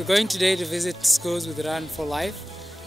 We're going today to visit schools with Run for Life,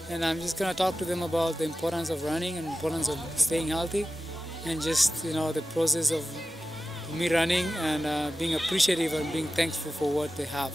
and I'm just going to talk to them about the importance of running and importance of staying healthy, and just you know the process of me running and uh, being appreciative and being thankful for what they have.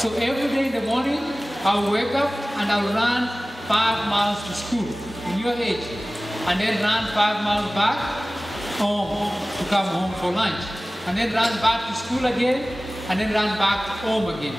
So every day in the morning, I'll wake up and I'll run five miles to school in your age, and then run five miles back home to come home for lunch, and then run back to school again, and then run back home again.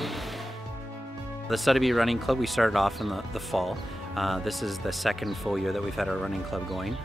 The Sotheby Running Club, we started off in the, the fall. Uh, this is the second full year that we've had our running club going.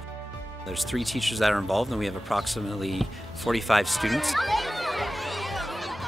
There's three teachers that are involved and we have approximately 45 students.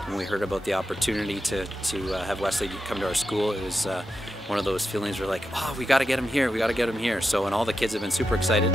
When we heard about the opportunity to, to uh, have Wesley come to our school, it was uh, one of those feelings where we're like, oh, we got to get him here, we got to get him here. So, and all the kids have been super excited.